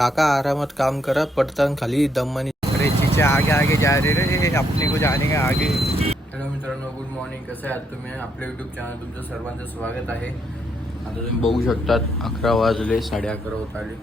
काका आरामात काम करा पडतान खाली दमानी रेचीच्या आगे आगे जा रे रे आपली को जाने का आगे? हॅलो मित्रांनो गुड मॉर्निंग कसं आहात तुम्ही? आपल्या यूट्यूब चॅनल तुमचं सर्वांचं स्वागत आहे. आता तुम्ही बघू शकतात अकरा वाजले साडे अकरा होत आले.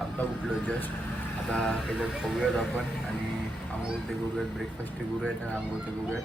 आत्ता उठलो जस्ट आता त्याच्यात खाऊयात आपण आणि आंघोळ ते करूयात ब्रेकफास्ट ते करूयात आणि आंघोळ ते करूयात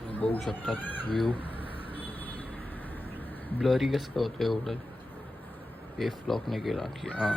तुम्ही बघू शकतात व्ह्यू ब्लरी कसं होतं एवढं? हे फ्लॉक नाही केला की हां.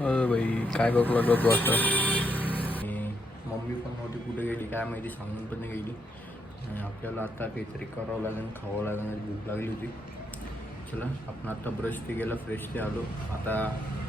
बाई काय करू लागलो तू आता. आणि मम्मी पण नव्हती कुठे गेली काय माहिती सांगून पण नाही गेली. आणि आपल्याला आता काहीतरी करावं लागेल खावं लागेल भूक लागली होती. चला आपण आता ब्रश ते गेला फ्रेश ते आलो. आता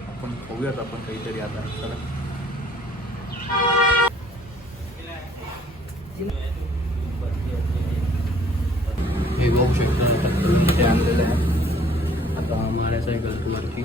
आपण खाऊयात आपण काहीतरी आता. चला. हे बघू शकता ते आणलेलं आहे. आता मारायचं आहे गलतीवरती.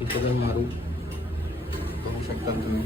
इथं पण मारू. बघू शकता तुम्ही.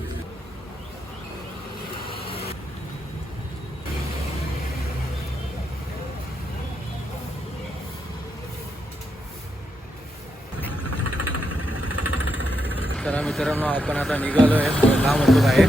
तर मित्रांनो आपण आता निघालो आहे लांब होतो बाहेर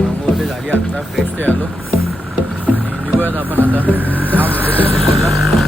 आंघोळ झाली आता फ्रेश ते आलो. आणि निघूयात आपण आता. लांब म्हणजे होतो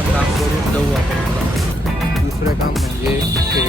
पण काम करून जाऊ आपण. दुसरं काम म्हणजे ते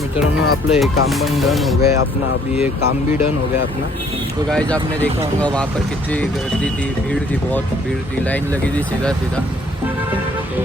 मित्रों आपलं ये काम बन डन हो गया, अपना अभी ये काम भी डन हो गया अपना। तो गाइज़ आपने देखा होगा, वहाँ पर कितनी गर्दी थी भीड़ थी, बहुत भीड़ थी। लाइन लगी थी सीधा सीधा। तो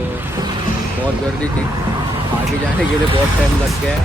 बहुत गर्दी थी। आगे जाने के लिए बहुत टाइम लग गया।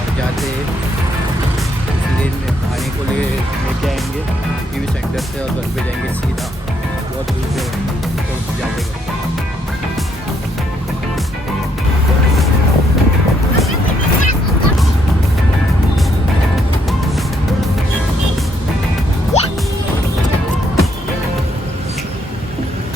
अब जाते आएँगे टी वी सेंटर से और घर पे जाएँगे सीधा। बहुत दूर से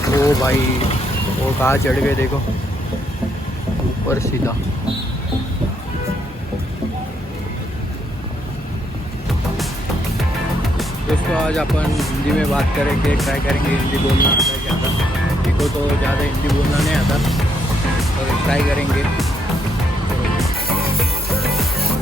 तो ओ भाई, वो कहाँ चढ़ गए देखो। ऊपर सीधा। दोस्तों, आज अपन हिंदी में बात करेंगे ट्राई करेंगे हिंदी बोलना। ज़्यादा देखो तो ज़्यादा हिंदी बोलना नहीं आता और ट्राई करेंगे।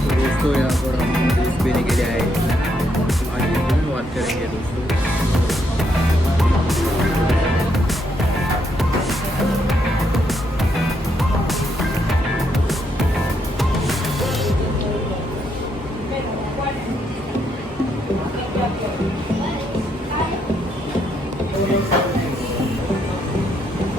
तो दोस्तों, यहाँ पर हम जूस पीने के लिए आए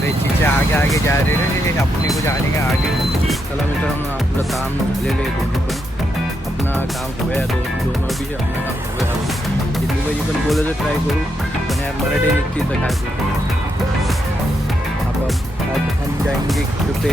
रेचीच्या आगे आगे जा रे रे अपने को जाने का आगे। चला मित्रांनो आपलं काम झालेलं आहे दोन्ही पण अपना काम हो गया, दो, दोनों भी अपना काम हो गया। हिंदी मध्ये पण बोलायचं ट्राय करू पण यार मराठी तर काय करू अब अब हम जाएँगे पे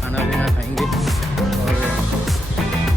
खाना पीना खाएँगे।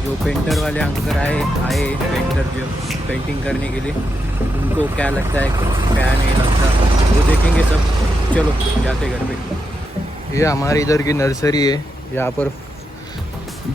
जो पेंटर वाले अंकल आए आए पेंटर जो पेंटिंग करने के लिए, उनको क्या लगता है, क्या नहीं लगता, वो देखेंगे सब। चलो, जाते घर पे। ये हमारे इधर की नर्सरी है, यहाँ पर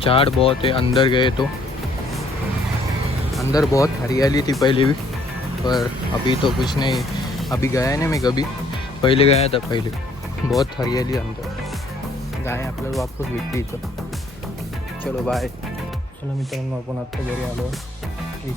झाड़ बहुत है, अंदर गए तो। अंदर बहुत हरियाली थी पहले भी, पर अभी तो कुछ नहीं। अभी गया नहीं मैं कभी। पहले गया था, पहले। बहुत हरियाली अंदर। गाय आपल्याला वापस भेटली इथं चलो बाय चला मित्रांनो आपण आत्ता घरी आलो ए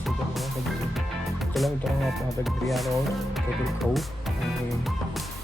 चला मित्रांनो आपण आता घरी आलो आहोत काहीतरी खाऊ आणि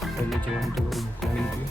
पहिले जेवण ते करू लागली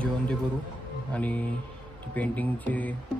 जेवण ते करू आणि ती पेंटिंगचे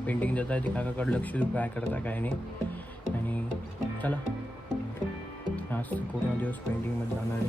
पेंटिंग जात आहे ते काकाकडे लक्ष देऊ काय करता काय नाही आणि चला आज पूर्ण दिवस पेंटिंगमध्ये जाणार आहे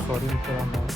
सॉरी मित्रांनो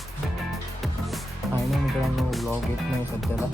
काही नाही मित्रांनो ब्लॉग येत नाही सध्याला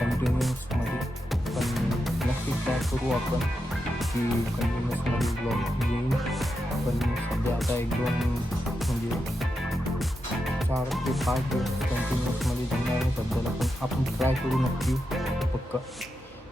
कंटिन्युअसमध्ये पण नक्की ट्राय करू आपण की कंटिन्युअसमध्ये ब्लॉग येईल. पण सध्या आता एक दोन म्हणजे चार ते पाच दिवस कंटिन्युअसमध्ये जमणार नाही सध्याला पण आपण ट्राय करू नक्की पक्क.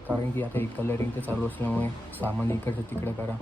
कारण की आता कलरिंग तर चालू असल्यामुळे सामान इकडचं तिकडं करा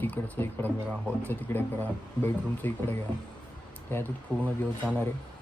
तिकडचं इकडं करा हॉलचं तिकडे करा बेडरूमचं इकडे घ्या. त्यातच पूर्ण दिवस जाणार आहे.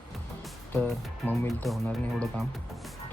तर मम्मीला तर होणार नाही एवढं काम.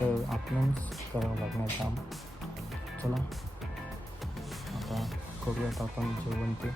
तर आपणच करावं लागणार काम. चला. आता करूयात आपण जेवण ते.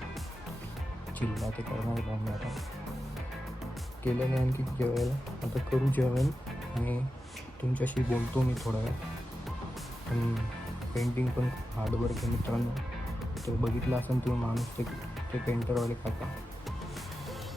चिल्ला ते करणार मम्मी आता. केलं नाही आणखी जेवायला. आता करू जेवण आणि तुमच्याशी बोलतो मी थोडा वेळ. पण पेंटिंग पण हार्डवर्क आहे मित्रांनो. तर बघितलं असेल तुम्ही माणूस ते ते पेंटरवाले काका.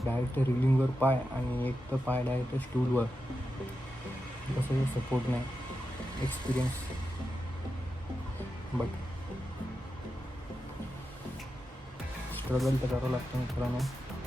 डायरेक्ट रिलिंगवर पाय आणि एक तर पाय डायरेक्ट स्टूलवर कसं सपोर्ट नाही. एक्सपिरियन्स बट स्ट्रगल तर करावं लागतं मित्रांनो.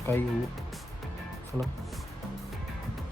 काही होऊ. चला.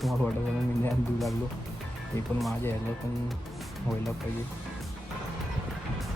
तुम्हाला वाटत मी ज्ञान देऊ लागलो. ते पण माझ्या ह्याला पण व्हायला पाहिजे.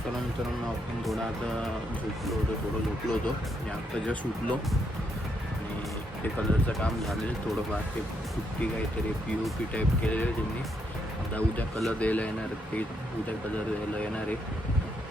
चला मित्रांनो आपण थोडं आता झोपलो होतो थोडं झोपलो होतो. आणि आत्ता जस्ट उठलो. ते कलरचं काम झालेलं थोडंफार. ते सुट्टी काहीतरी पी ओ पी टाईप केलेलं त्यांनी. आता उद्या कलर द्यायला येणार ते उद्या कलर द्यायला येणार आहे.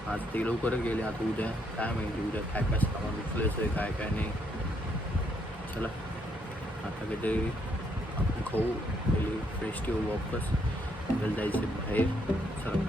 आज ते लवकरच गेले. आता उद्या काय माहिती उद्या काय काय सामान उचलायचं आहे काय काय नाही. चला. आता काहीतरी आपण खाऊ. पहिले फ्रेश ठेवू वापस. आपल्याला जायचं बाहेर. चला.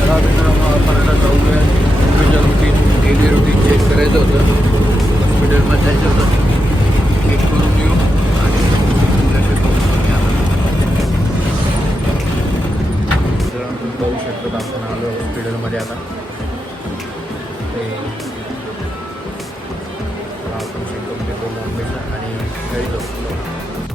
चला मित्रांनो आपण जाऊया.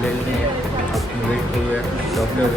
आलेले नाही आपण वेट करूया. डॉक्टर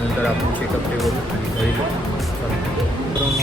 नंतर आपण चेकअप ते करू आणि घरी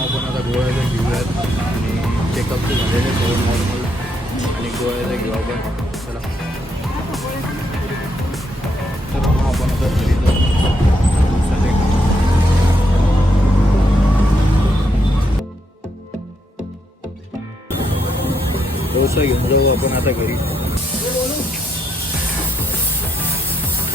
आपण आता गोळ्याचा घेऊयात. आणि चेकअप ते झालेले सगळं नॉर्मल आणि गोळ्याचा घेऊ आपण. चला. तर मग आपण आता घरी जाऊ. डोसा घेऊन जाऊ आपण आता घरी.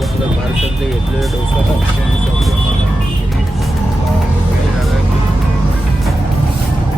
आपलं महाराष्ट्रातले घेतलेले डोसा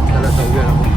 त्याला जाऊया